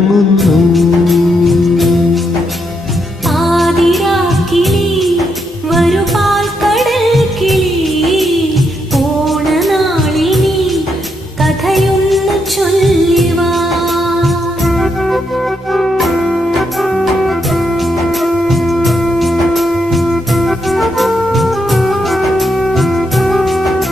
മുഴങ്ങുന്നു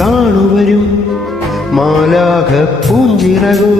താണുവരും മാലാഘ പൂഞ്ചിറകോ.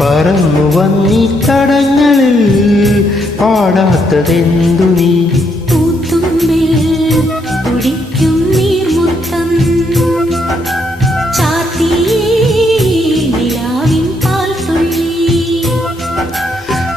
പറന്നു വന്നീ തടങ്ങളിൽ പാടാത്തതെന്തു നീ?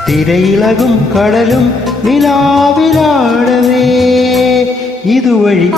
തിരയിളകും കടലും നിലാവിലാടവേ ഇതുവഴി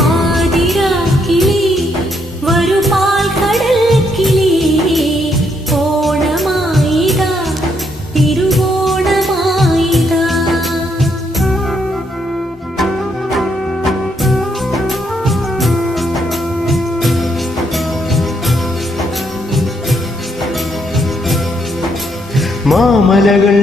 മാമലകൾ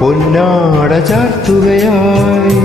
പൊന്നാട ചാർത്തുകയായി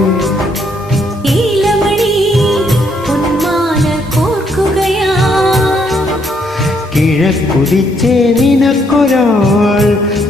കിഴക്കുതിച്ചേ നിനക്കൊരാൾ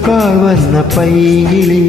കാവന്ന പൈകിളി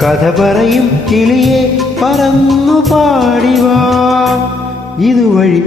കഥ പറയും കിളിയെ പറന്നു പാടിവാ ഇതുവഴി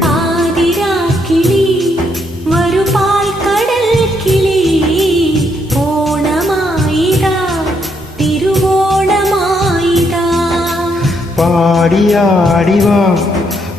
പാടിയാടിവാ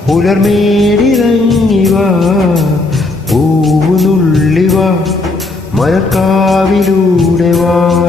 പുലർമേടിറങ്ങിവാ പൂവുനുള്ളിവാ മലർക്കാവിലൂടെ വാ.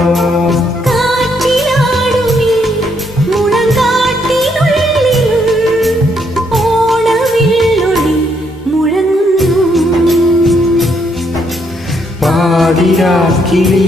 ஆதிராஸ் கிளி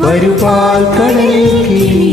வருவாள் கடலில் கிளி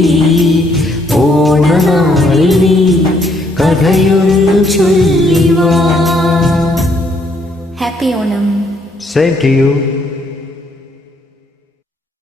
போன நாளில் நீ கதையொன்று சொல்லிவா happy Onam same to you